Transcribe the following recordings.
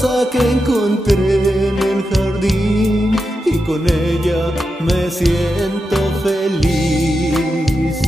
rosa que encontré en el jardín y con ella me siento feliz.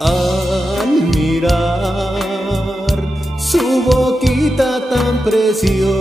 Al mirar su boquita tan preciosa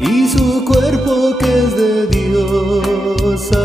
y su cuerpo que es de diosa,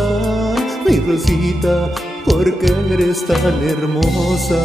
mi rosita porque eres tan hermosa.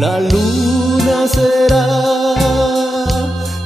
La luna será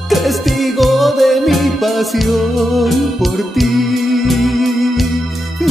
testigo de mi pasión por ti.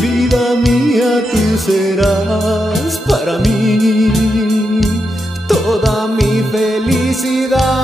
Vida mía, tú serás para mí toda mi felicidad.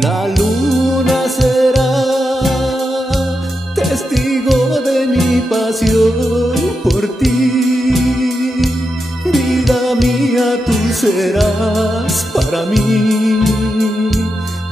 La luna será testigo de mi pasión por ti. Vida mía, tú serás para mí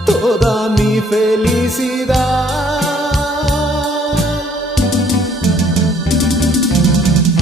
toda mi felicidad.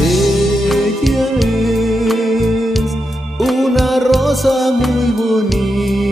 Ella es una rosa muy bonita,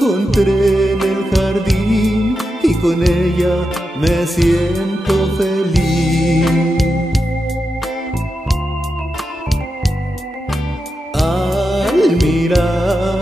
encontré en el jardín y con ella me siento feliz. Al mirar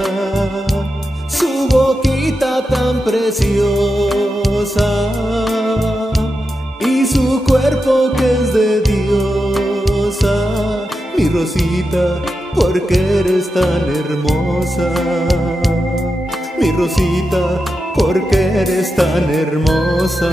su boquita tan preciosa y su cuerpo que es de diosa, mi Rosita, porque eres tan hermosa. Mi Rosita, porque eres tan hermosa.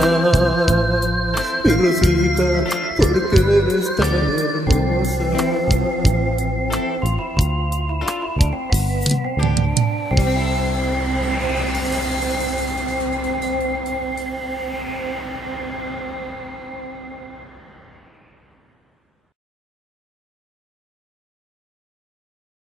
Mi Rosita, porque eres tan hermosa.